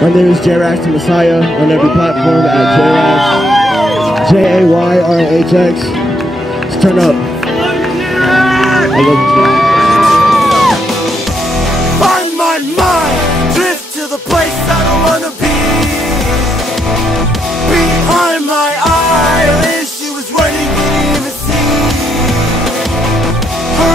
My name is Jayrahx the Messiah on every platform at Jayrahx. J A Y R H X. Let's turn up.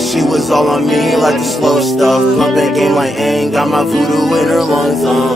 She was all on me like the slow stuff. Pumping game like ain't got my voodoo in her lungs on.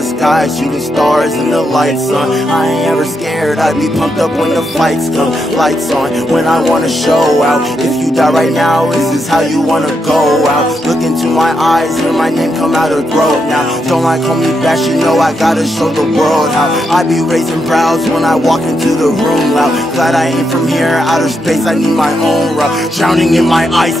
The sky, shooting stars in the lights on. I ain't ever scared, I be pumped up when the fights come. Lights on when I wanna show out. If you die right now, is this how you wanna go out? Look into my eyes, hear my name come out her throat now. Don't like call me back, you know I gotta show the world how I be raising brows when I walk into the room loud. Glad I ain't from here, outer space, I need my own route. Drowning in my ice,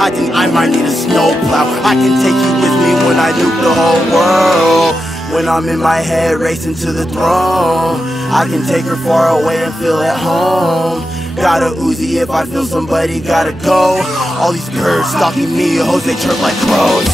I think I might need a snowplow. I can take you with me when I nuke the whole world. When I'm in my head, racing to the throne. I can take her far away and feel at home. Got a Uzi if I feel somebody gotta go. All these birds stalking me, hoes they chirp like crows.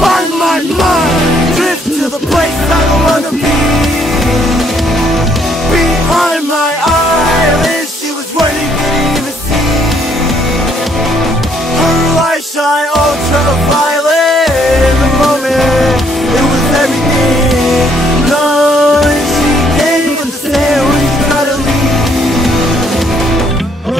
My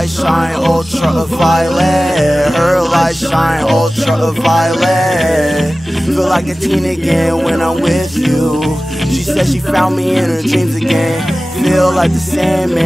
light shine ultraviolet. Her light shine ultraviolet. Feel like a teen again when I'm with you. She said she found me in her dreams again. Feel like the Sandman.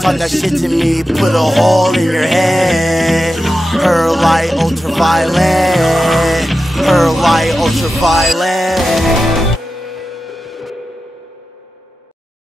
Talk that shit to me, put a hole in your head. Her light ultraviolet. Her light ultraviolet.